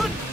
は。